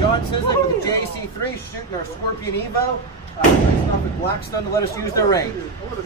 John Cizek with the JC3 shooting our Scorpion Evo. Uh, nice enough with Blackstone to let us use their range. I want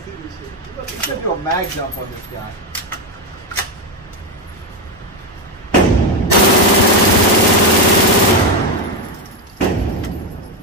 to do a mag jump on this guy.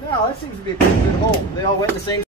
Now that seems to be a pretty good hole. They all went in the same